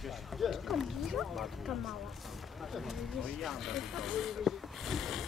Taka mała.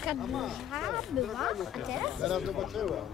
Taka duża była, a teraz? Teraz zobaczyłem.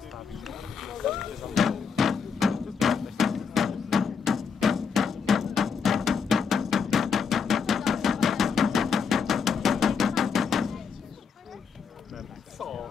Co?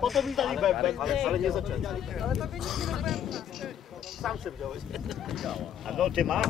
Po to mi dali bęben, ale nie zaczęli. Sam się wziąłeś. A no ty masz?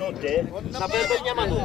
No ty? Na bęben nie ma nóg.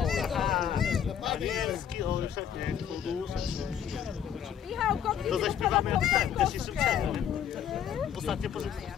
Anielski orszak, poduszek. To zaśpiewamy jak ten, też jeszcze przed, nie? Ostatnie pożegnanie.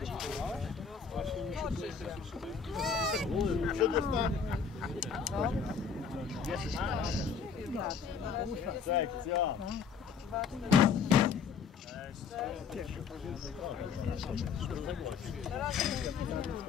Siódmy stan. Sekcja.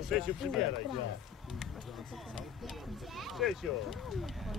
Krzysiu, przybieraj. Krzysiu.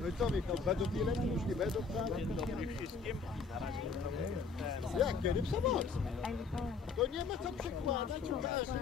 No i co Michał, będą bilety, już nie będą wcale? Dzień dobry wszystkim. Jak, kiedy w sobotę? To nie ma co przekładać, uważaj.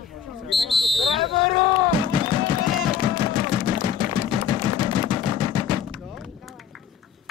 No.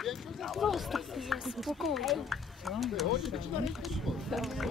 Pięciu za Spokojnie. Oni być na rynku.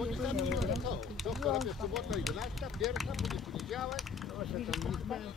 Oni tam nie że co? Co wczoraj jest sobota 11, pierwsza, później poniedziałek.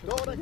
Wtorek,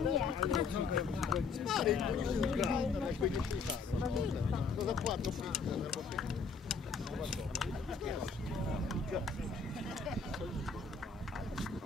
Stary, później się gra, jakby nie przyjechali. To zapłacą pieniądze za robotę.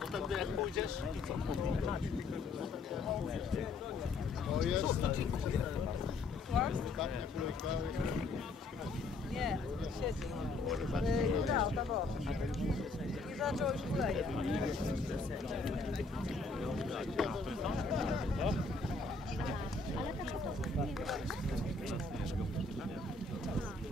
Potem ty jak pójdziesz i co? To jest ostatnia kolejka. Nie, siedzi. Yy, no, to było. I zaczął już koleję.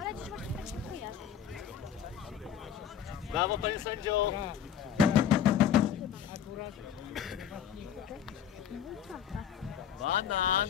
Ale dziś właśnie tak się kojarzy. Brawo panie sędzio. Banan.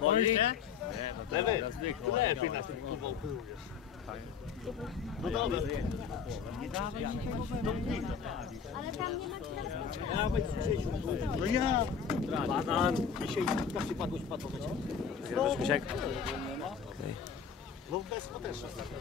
Boli się? Nie, no to lewy. Ty lepiej na tym kurwa upyłujesz. No dobra. Ale tam nie ma teraz No ja. Banan. Dzisiaj tak się padło, się padło. Zgadzasz Misiek? No bez też ostatnio.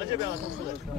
A gdzie miała tą kuleczkę?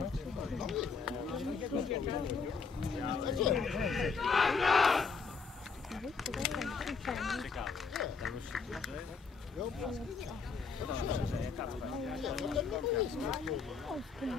Łapki nie ma. Jed- Jeden na łapkę.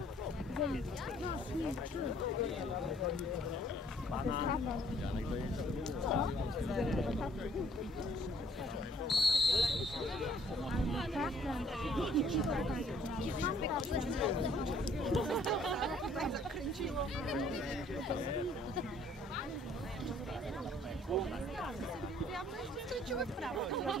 Nie rozbrałem. Drana.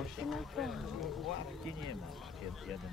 To jest jeszcze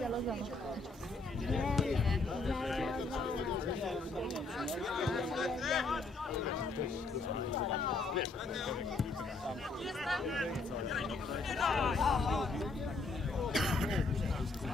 zalożona.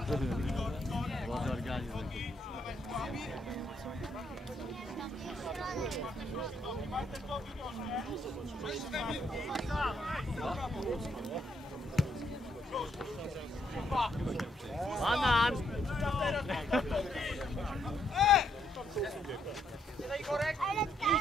Banan!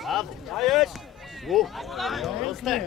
Brawo! Dajesz! Łup! Prostek!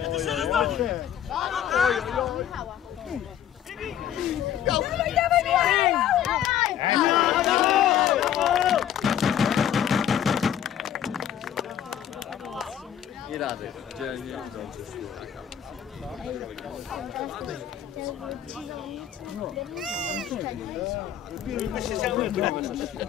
i. Dzielnie dobrze.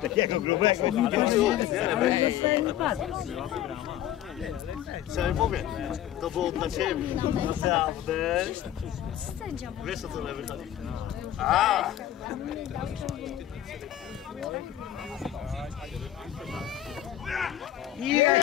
Takiego grubego. Co ja mówię? To było dla ciebie. Naprawdę. Wiesz o co lewy chodzi? Och, ja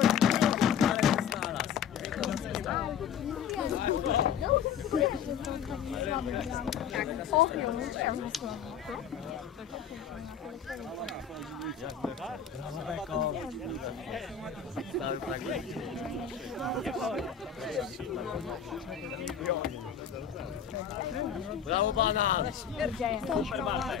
Brawo banan! Super Bartek!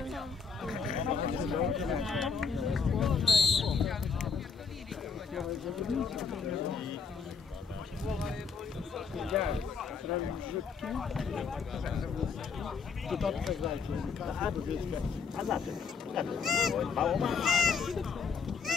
A za tym? Za tym. Mało ma.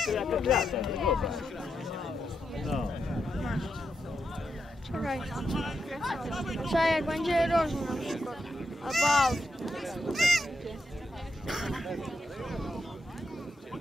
To jaka klasa, gruba. No. Czekaj. Czekaj, jak będzie rożny na przykład. About.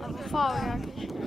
Albo V jakieś.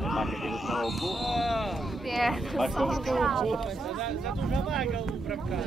Nie macie tego na oku? Nie, to są Za duża waga u bramkarza.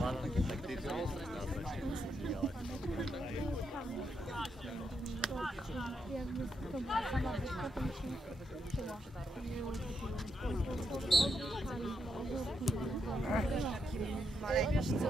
Banan taktyczny jesteś na Jakby to była sama wyszła, to mi się przyda.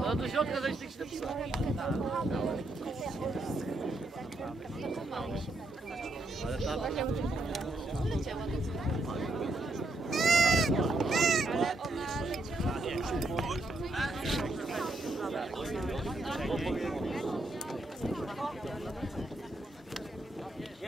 No do środka zejść tych ślepców. Ale tam... Tak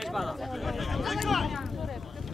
wygrywają.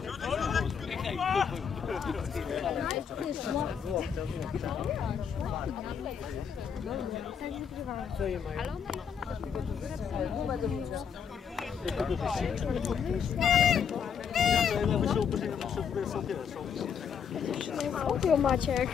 Jakby się ubrzyli, to potrzebuję sobie, są... Kupił Maciek.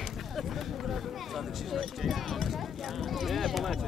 Nie, po meczu.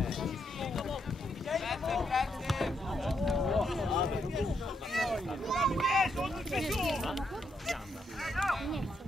Ale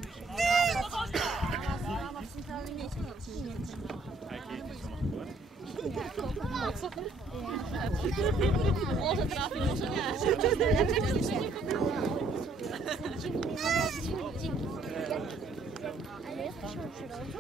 jesteśmy przy rogu?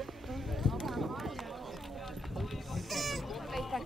I tak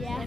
Yeah.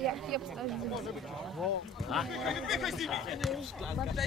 Jak ja wstawię.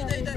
Idę, idę,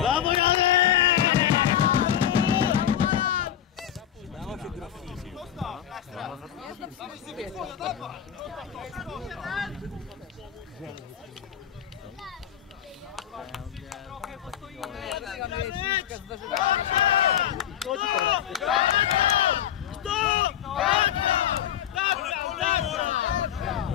Brawo Janek!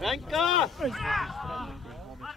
Ręka!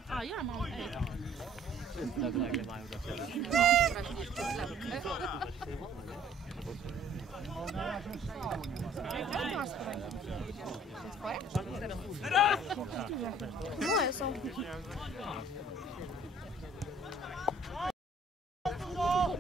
A ja mam. Ej. Ты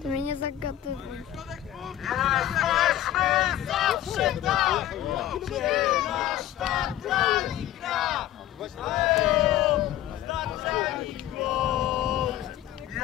меня загадываешь. Всегда лучше наш тогда игра!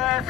Zdobywać.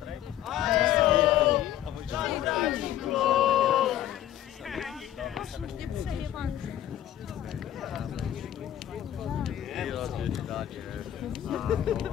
Ręka! A ja mam. Ej. Moje są. Ty mnie nie zagadywuj. Jak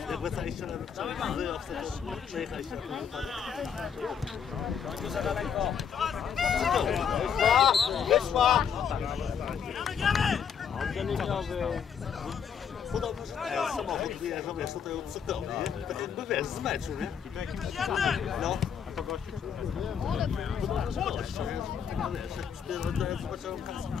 Let's put some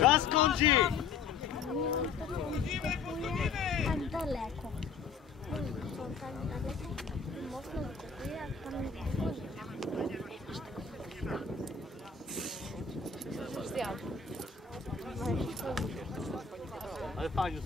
Czas kończy!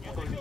just.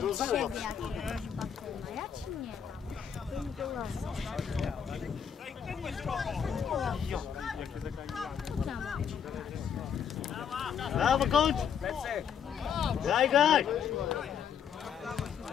Jakiegoś bakuna, ja ci nie dam. Brawo, kończ! Graj, graj!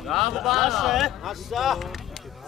Brawo, Bana! Nasza!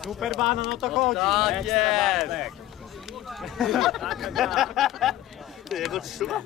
Super Bana, no to chodzi! Tak jest! Ty, jego trzyma?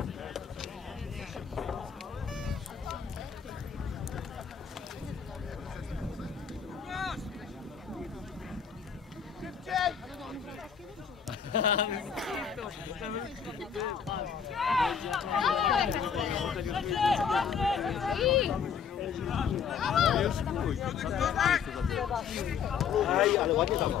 Ej, ale ładnie dawał.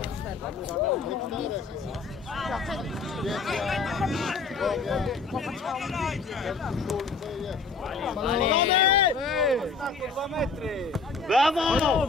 Brawo!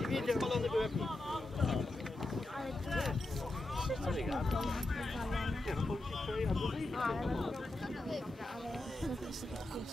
Nie wiedzie, spalony był jak.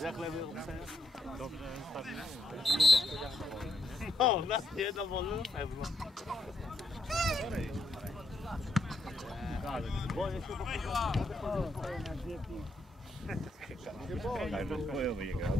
Jak lewy? Dobrze, stawił. No, nas nie dowolno na pewno. Boję się, bo Tak, to twoją wygrał.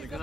Tylko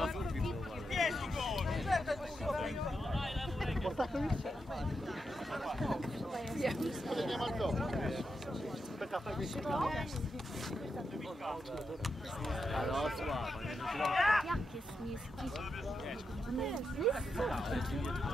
Virginia.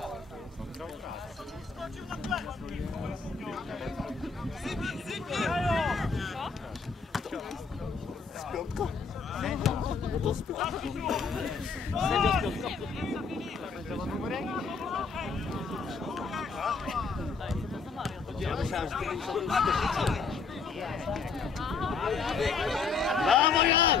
Brawo Jan!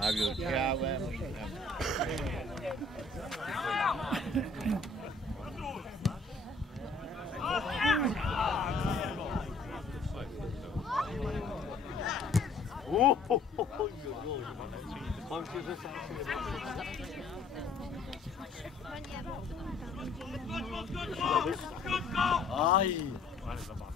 Tak już chciałem.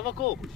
Brawo Kubuś!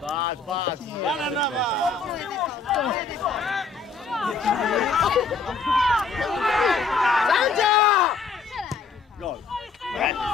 Patrz, patrz. Sędzia! Panie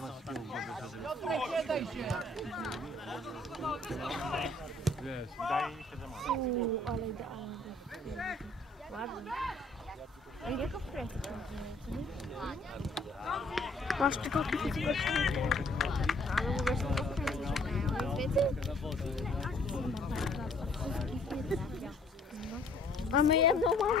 A my jedną mamy.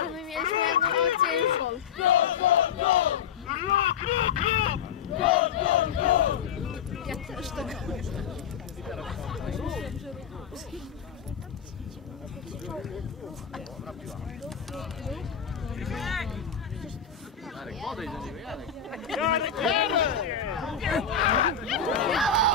A my mieliśmy jedną akcję i gol. Ja też tak. Jarek, podejdź do niego, Jarek. Jarek, Jarek! Nie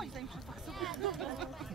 Chodź, zanim przepasować.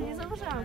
Nie zauważyłam.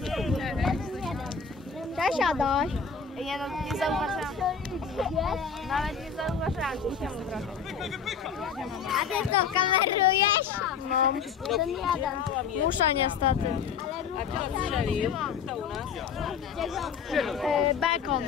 Jeden. Cześć, Adaś. Ja nawet nie zauważyłam. Nawet nie zauważyłam, że się trochę. A ty to kamerujesz? No, Jeden jeden. muszę niestety. A kto strzelił? Kto u nas? E, Bekon.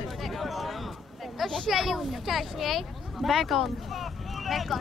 To strzelił wcześniej. Bekon. Bekon.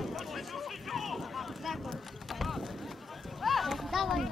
Dawaj.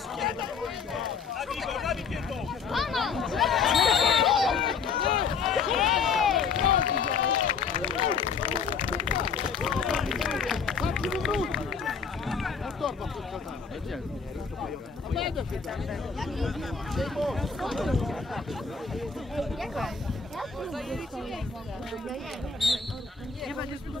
Jak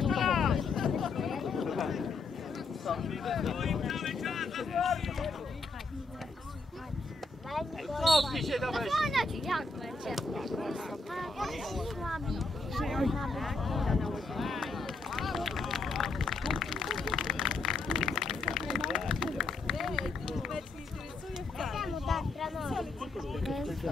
torba przeszkadzała.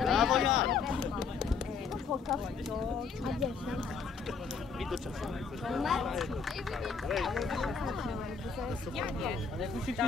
Brawo, Jan! Pokaż to. A dziesięć. I do czasu.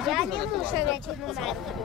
Ja nie muszę mieć numerku.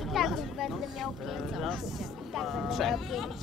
I tak już będę miał pięć. I tak będę miał pięć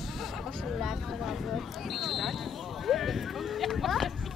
koszulek nowych. Czy to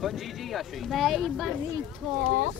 Chodzi, idzie Jasiu. Bejbarito,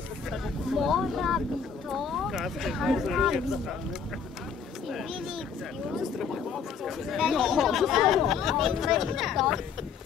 Morabito, Neymarito.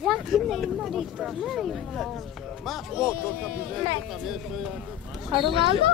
Jaki Neymarito? Neymar. Masz łoko, kabinet, tam jeszcze jakoś. Ronaldo?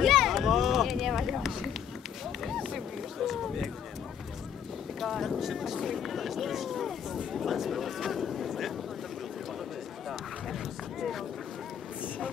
Nie! Nie, nie ma go.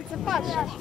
Chcę patrzeć.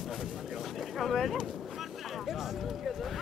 Kamery?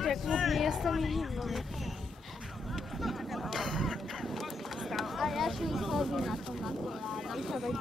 Jak głupnie jestem i. A ja się chodzę na to na kolana. I co wejdę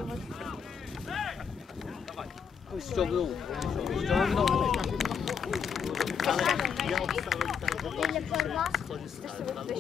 Ściągnął. Ściągnął. Ile porwa? Chcesz sobie tutaj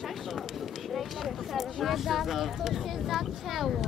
Niedawno to się zaczęło.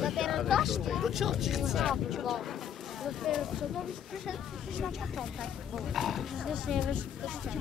Dopiero dość? Do cioci chcę. Dopiero co? No przyszedł przecież na początek. Przecież nie wiesz, co to się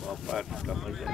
Popatrz, kamerzysta.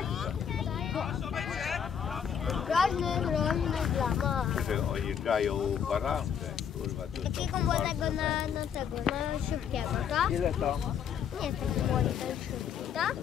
Groźny, groźny dla Że oni grają barankę. Kurwa, to Takiego młodego na, na tego, na szybkiego, tak? Ile to? Nie jest taki młody, ten szybki, tak?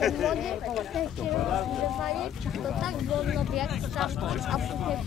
Jak się rozgrywali, to tak wolno biegł tam, a później.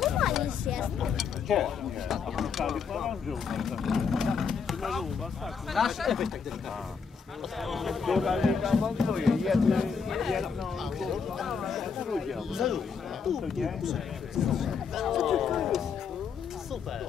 No malis jest. Gdzie? Szukali baranżu. Nasz Ewy delikatnie. Która liga. Jedno, jedno, ludzie. Za ludzi. Tu, tu, Nie? Super.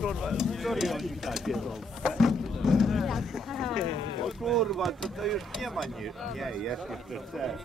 Kurwa, który oni takie są? O kurwa, to, to już nie ma nie, nie jest jeszcze C.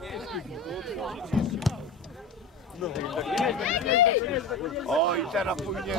O i teraz pójdzie.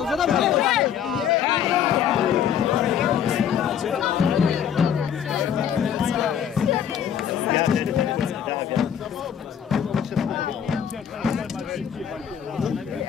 Dawian.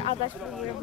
Adaś próbuje.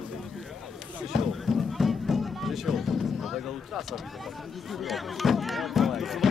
Krzysiu, nowego ultrasa widzę.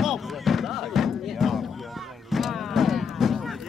Dobrze, tak.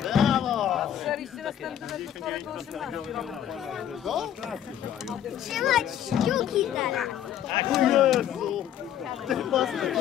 Brawo! Przeliście następny mecz w wtorek o 18 Co? Trzymać kciuki teraz. O Jezu! Ty pasty.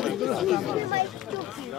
Trzymaj kciuki.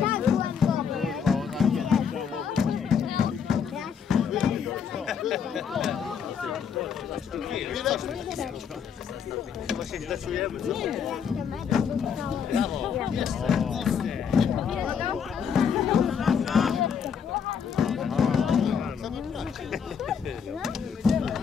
Tak głęboko. Chyba się źle czujemy, co? Brawo!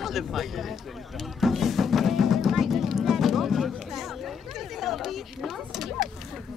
Ale fajnie.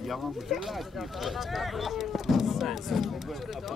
Ja mam żelazny.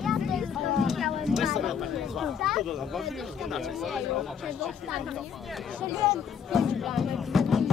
Ja tylko chciałem bardzo tak? Czego ostatni? Przegrałem pięć bramek.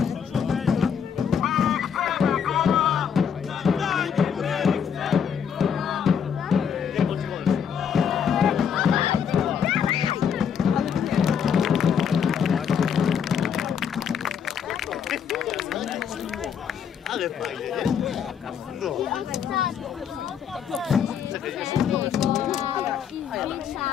ale fajnie, nie? No. no.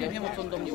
Ja wiem, o co on do mnie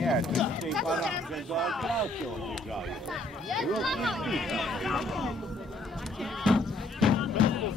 nie, dzisiaj pana przez operację oni grają.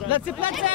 Plecy, plecy!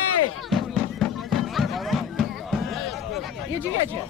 Jedzie, jedzie!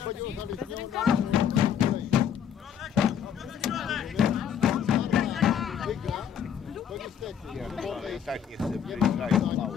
I tak nie chcę przyjść, mało.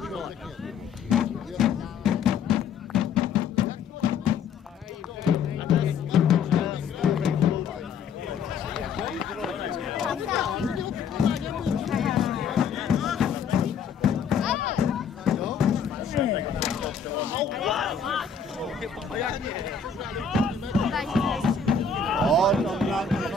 O, to bramka,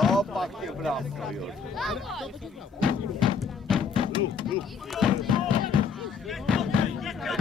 to pachnie bramka już.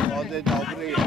Wody dobry jest.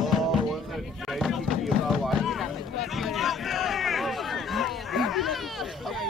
O, one trzeci piwa ładnie.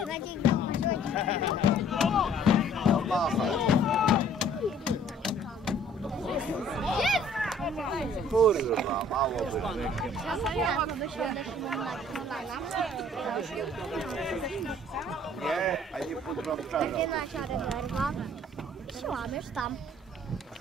Maciek, zauważyłeś? No macha. Kurwa, mało by. Ja to wysiądę się na kolana. Nie, a nie podrąbczano. Gdzie nasza rezerwa? Siłamiesz tam.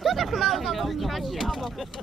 To tak mało zawodnika się obok. To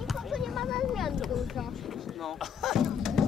nikogo nie ma na zmian dużo. No.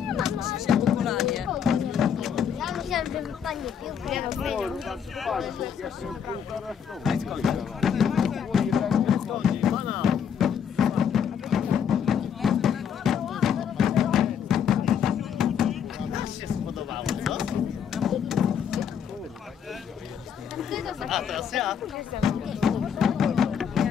Nie ma, no Się po kolanie. nikogo nie ma. Ja myślałem, że wypadnie piłka, ja rozumiem.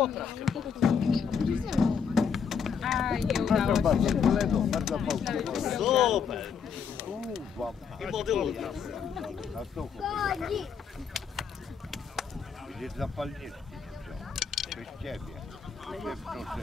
Popraw. Aj, nie udało się. Bardzo kolego, bardzo fałszywe. Super. Kurwa, I młody ultra. na suchu. Kądzi! Widzisz zapalniczki nie wziął. Przez ciebie. Nie proszę.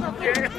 No będzie.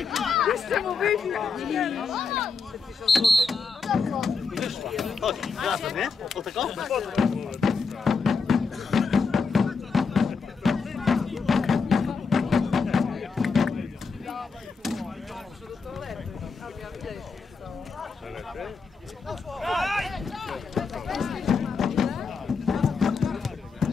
Jeszcze mu wyjdzie. Wyszła.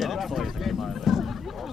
Nie, twoje takie małe.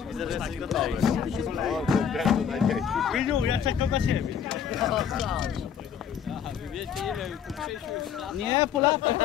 Widzę, że jesteś gotowy. No, ja czekam na siebie. Nie, po latach.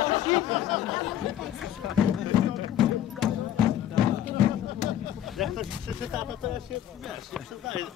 Jak ktoś przeczyta, to to ja się, wiesz, nie przyznaję.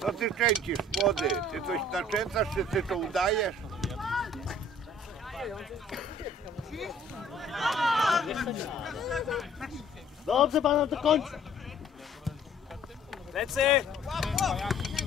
Co ty kręcisz, młody? Ty coś nakręcasz, czy ty to udajesz? Dobrze pana do końca. Lecy!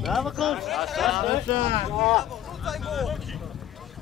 Brawo końca.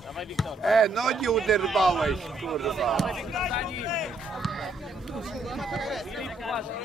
Dawaj Wiktor. E, nogi uderwałeś, kurwa. Wiktor za nim. Filip, uważaj.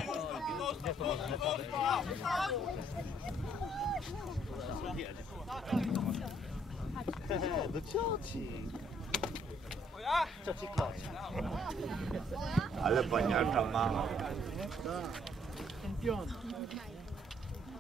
Do cioci. Cioci Kloci. Ale paniacza ma.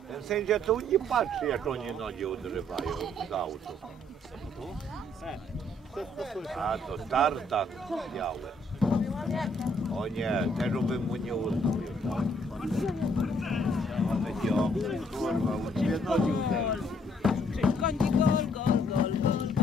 Ten sędzia tu nie patrzy, jak oni nogi odrywają z autu. A to tartan biały. O nie, tego bym mu nie uznał już. Będzie o, kurwa, u ciebie nogi uderzył. Gol, gol, gol, gol, gol.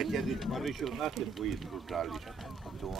Ja kiedyś Marysiu na tym boisku graliśmy. Tu.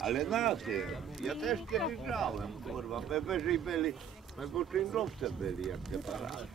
Ale na tym. Ja też kiedyś grałem, kurwa. My wyżej byli, my w Oczyngowce byli jak te parady.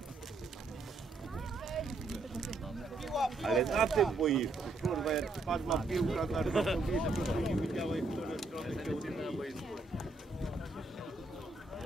Ale na tym boisku, kurwa, jak padła piłka na boisku, to nie wiedziałeś, w którą stronę się na boisku.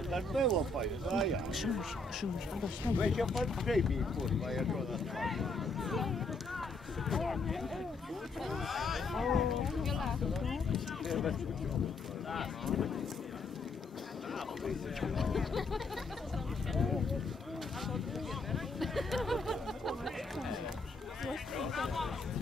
No tak było, panie, no a ja. Szymuś, Szymuś, Weź ją pan przejmij, kurwa, jak ona spadła.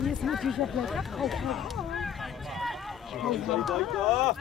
Nie smucisz się plecak? Chodź, chodź. Doj, doj, do.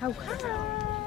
Hał, hał.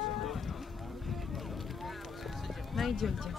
No idzie, idzie.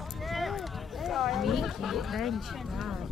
Miki, kręci, tak.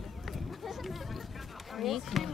Miki.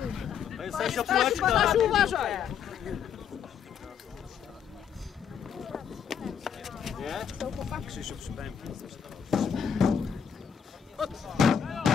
To jest Sesio piłeczka. uważaj! Nie? Krzysiu przypępki. Wstawaj,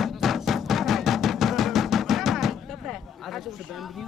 dobre. Ale to przybębnił?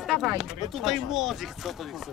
Wstawaj. No tutaj młodzi chcą, to nie chcą.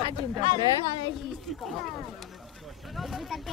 A dzień Ale dobry. znalezisko. Jakby takie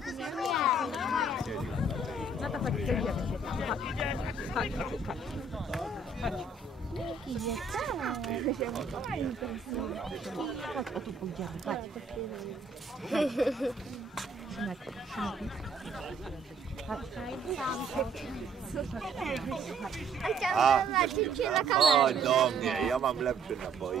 A chciałam zobaczyć się na kamerze. do mnie, ja mam lepszy naboi.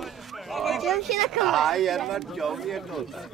Chciałam się na A kamerze. jednak ciągnie tutaj.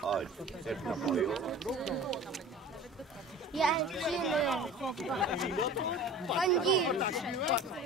Chodź, chcesz naboju? Ja. Bądzi.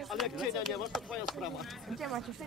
Ale jak cienia nie masz, to twoja sprawa. Gdzie macie? Gdzie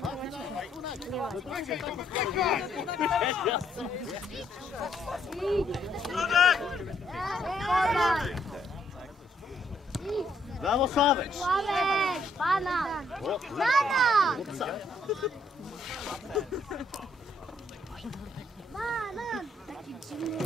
macie? Brawo, Sławek. Sławek, pana. Pana. Pana. Taki dziwny.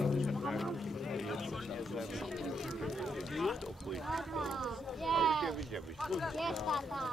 Jest, jest tata.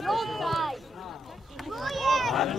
Rzucaj. Wujek.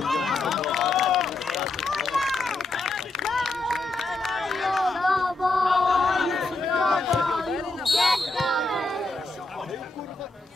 Brawo. Brawo.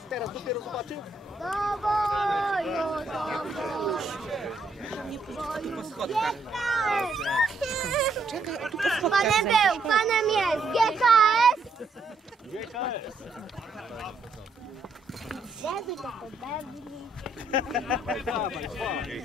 Teraz dopiero zobaczył? Do boju, do boju. Panem był, panem jest. GKS? GKS. To podobni. Dawaj, Sławek.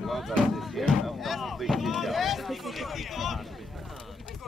Woda ty się tam wysiedziała.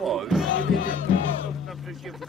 O, już nie wiedziałem, co naprzeciwko.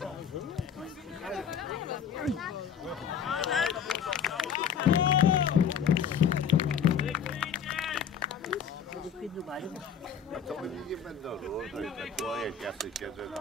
No to mnie nie będą ruszać, tak boję, ja sobie siedzę na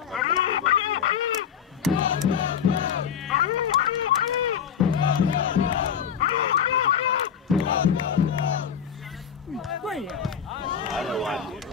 Ale ładnie.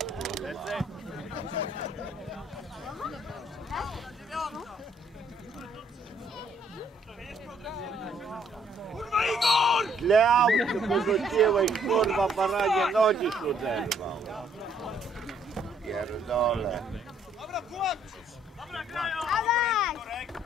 Źle auto porzuciłeś, kurwa, paranie nogi uderwał. Pierdole. Alek!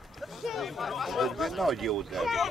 Żeby nogi uderwał.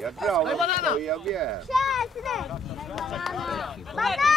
Ja grałem, to ja wiem. Czesny! Banana!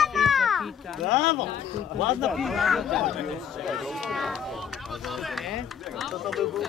Brawo. Ładna piłka. To to by był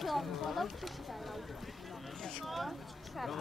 Czy on podał, czy strzelał? Strzelał.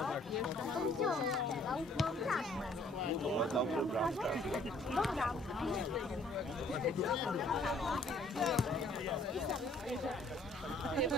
No, dobrze, bramka. Chyba Yeah,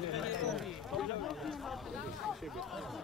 yeah, yeah.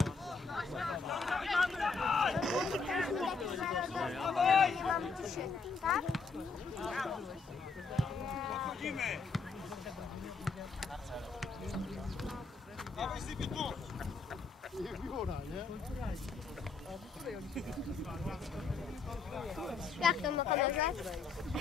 Kamerze?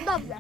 Dobrze.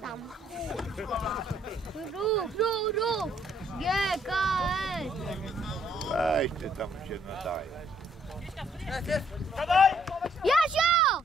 Tam. Rób, rób, rób. GKS. Weź ty tam się nadaje. Jasio!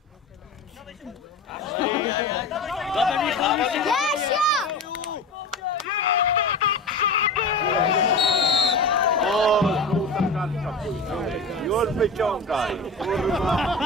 O, żółta kartka pójdzie. Już wyciągaj, kurwa.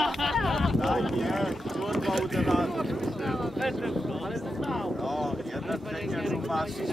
Tak jest, kurwa uderamy. No, jeden trzecia szumacji.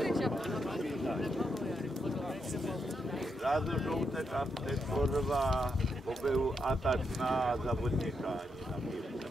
Razu żółte karty, kurwa, bo był atak na zawodnika, a nie na piłkę.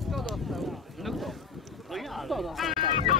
Kto dostał? Razu.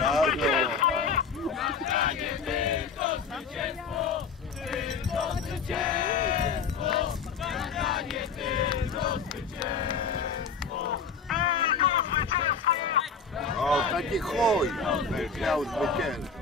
O, taki chuj, będziesz miał zwycięstwo.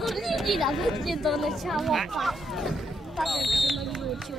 No nigdy nawet nie doleciało. Patrz jak się nawrócił.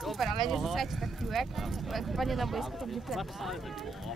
Super, ale nie rzucajcie tak piłek. bo jak Chyba nie na boisku, to będzie plep.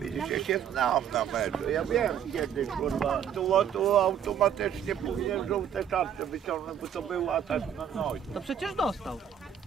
Widzisz, ja się znam na meczu. Ja wiem kiedy, kurwa, tu, tu automatycznie powinien żółte karty wyciągnąć, bo to był atak na nogi. To przecież dostał.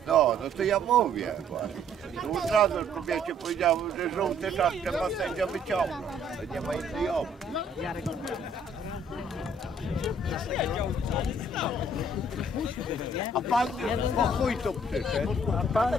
No, no to ja mówię właśnie. Od razu kobiecie powiedziałem, że żółte czapkę ma sędzia wyciągnąć. To nie ma innej opcji. A pan po chuj tu przyszedł. A pan...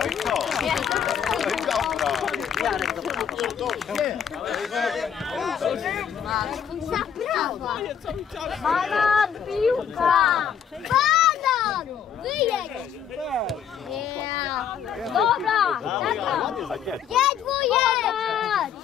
No i co? No i dobra. Zaprawa. Banan, piłka. Banan. Wyjedź. Nie. Dobra. Tata. Jedź, jedź.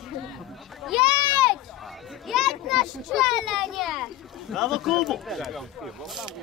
Jedź. Jedź na strzelenie. Brawo Kubu!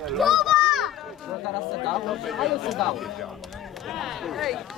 Kuba. Teraz se dał, a już se dał.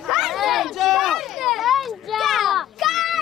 Karny! Sędzia!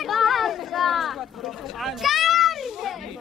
Karny! Karny!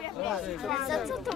Za co to,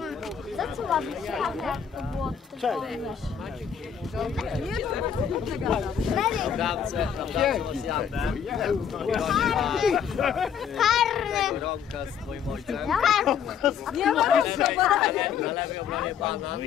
za co ma być karne, jak to było? Meryk! bramce, na bramce Rosjanę. Karny! Rąka z twoim ojcem. Karny! Nie ma na lewej obronie banan,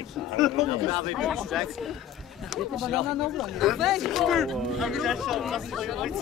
na prawej piszczek. Weź go!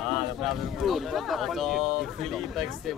A, na prawym kurwa, a to Filipek z tym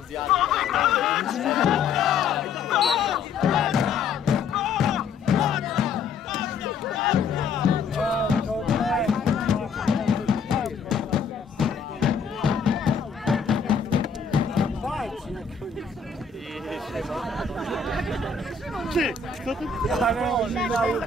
zjadem.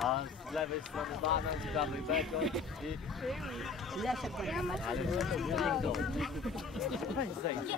A z lewej strony banan, z prawej bekon i... Ale nie do.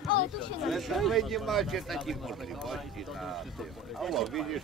O, tu się Ale to wy nie macie takiej możliwości na tym. O, widzisz,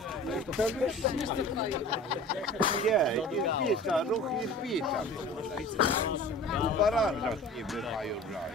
nie, nie wpisa, ruch nie wpisa. W baranżach niby mają żal.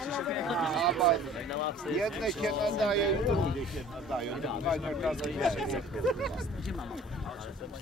A jedne się nadaje, drugie się nadają. To Wania żadnej nie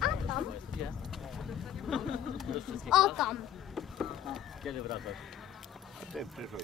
A tam? O tam! Kiedy wracasz? Ty przyszłeś.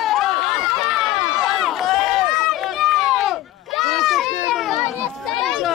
Koniec sędzią!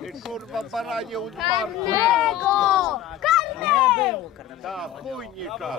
Ty kurwa baranie umarł. Karnego! Karnego! Tak, chujnika.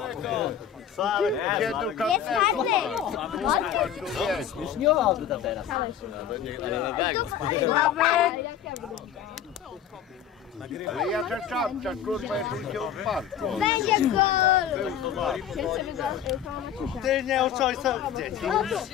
Cały Kiedy Jest karny! Jest. Już nie ma odda teraz. Ale nowego. Ale ja to czapcia, kurwa, jest u cię w parku. Będzie gol! Ty nie uczoj sobie dzieci.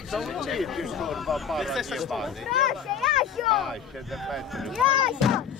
Co mówisz, kurwa, jebany? Proszę, Jasiu! A, 7 metrów. Jasio! Jasio!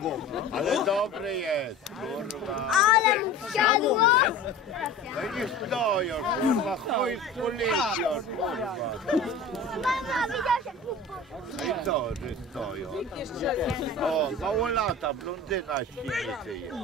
Mu siadło. Ale dobry jest, kurwa. Ale mu wsiadło! No i stoją, kurwa, chuj z policją, kurwa. Mama, widziałeś jak? No i co, że stoją? O, mało lata, blondyna świnicy jest.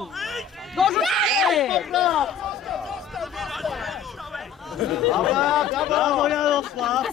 Brawo Jarosław.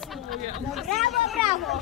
Brawo, brawo!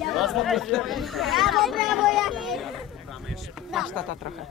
Brawo, brawo, Jaki! Masz tata trochę.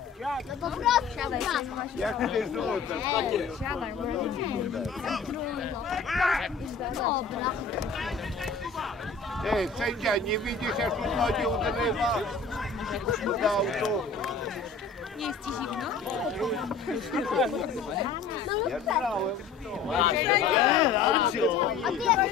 No to proszę, brawo. Jak ty rzucasz? Siadaj, Trudno. Dobra. Ty, sędzia, nie widzisz jak tu chodzi udrywa? Do autu. Nie jest ci zimno? Ja Arciu. A ty jak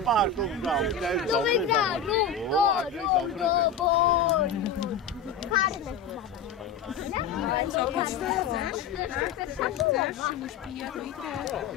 Spartu grał. Też To dobry wygra! zawodnik. Rób O, to, a ty rób to, bo... Karne Co chcesz? chyba. Już pije, to i ty.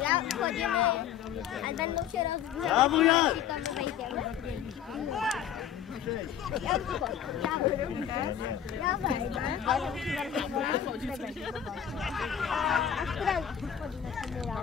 Ja wchodzimy, ale będą się rozgrywać. Brawo Jan. I to my wejdziemy. Ja wchodzę, ja wejdę. Ja wejdę. Ale musi bardzo A a która wchodzi na simulację?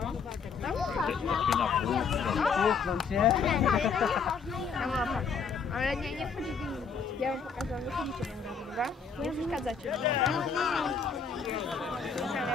Ale nie, nie wchodzi w linii. Ja wam pokazałam, nie wchodzicie na dobra? Nie przeszkadzacie.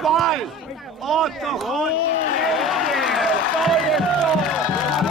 Pal! O to chodzi! To jest! To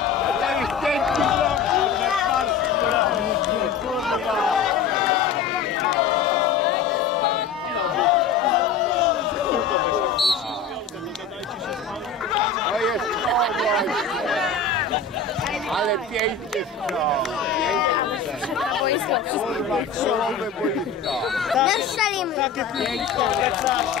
krzywowe boisko! Zastrzelimy. Takie piękne, 15.